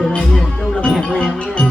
อยู่เลยเนี่ยลูกเราแข็งแรงไหมเนี่ย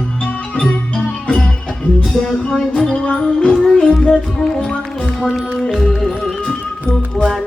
พี่จะคอยห่วงให้เธอทวงคนอื่นทุกวัน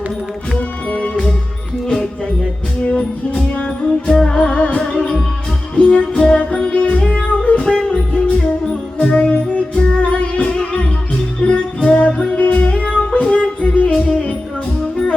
ทุกคืนพี่จะอย่ายืนเคียงกายเพียงเธอคนเดียวไม่เป็นที่หนึ่งในใจรักเธอคนเดียวไม่เห็นจะดีตรงไหน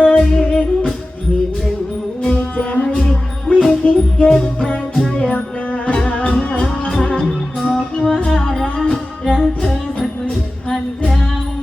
ที่หนึ่งในใจไม่คิดเก็บแฟนใครอ อกนาบอกว่ารักรักเธอสักหมื่นพันครั้ง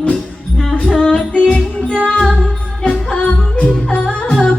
ถ้าหากจริงจังดังคำที่เธอ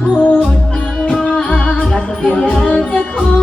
พูดมากคนเดียวอยากจะขอ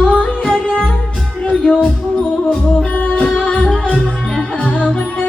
ให้รักเราอยู่คู่กันแต่หากวันใด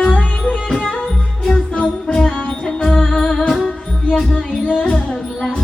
ที่รักยังสมปรารถนา อย่าให้เลิกลา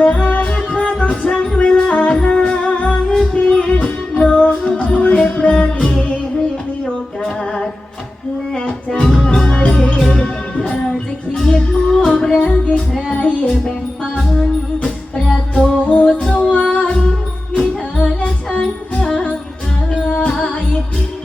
เจอเธอต้องใช้เวลาหลายปีน้องช่วยประณีให้มีโอกาสแลกใจเธอจะคิดมอบรักให้ใครแบ่งปัน ประตูสวรรค์มีเธอและฉันข้างกาย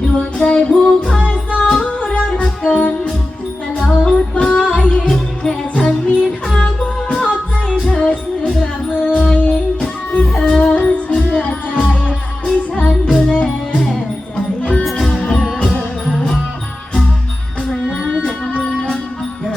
ดวงใจผู้พันสองเรารักกัน ตลอดไปแค่ฉันมี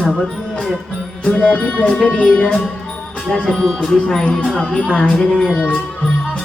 าหากว่าพี่ดูแลพี่เพลินไม่ดีนะ ราชบุตรของพี่ชัยต้องเอาพี่ตายแน่ๆเลย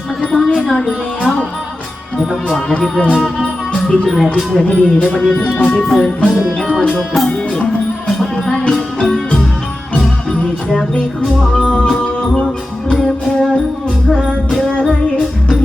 มันก็ต้องแน่นอนอยู่แล้วไม่ต้องห่วงนะพี่เพลินพี่ดูแลพี่เพลินให้ดีในวันนี้พี่ชายพี่เพลินเข้าอยู่ในนครหลวงของพี่ขอบคุณมากเลยนะคะพี่จะไม่ขอเรียบเรียงห่างไกล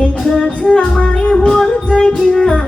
ยังเธอเชื่อไหมหัวใจพี่ให้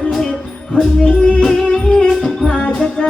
คนนี้กว่าจะเจ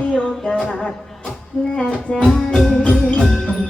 มีโอกาสแลกใจ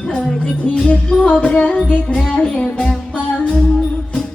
เคยจะคิดมอบรักให้ใครแบ่งปัน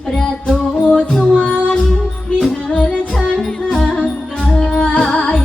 ประตูสวรรค์มีเธอและฉันข้างกาย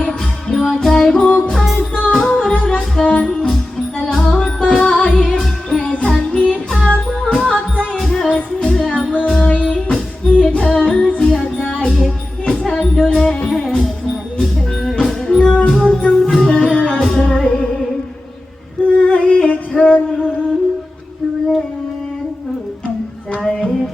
ดวงใจผูกพัน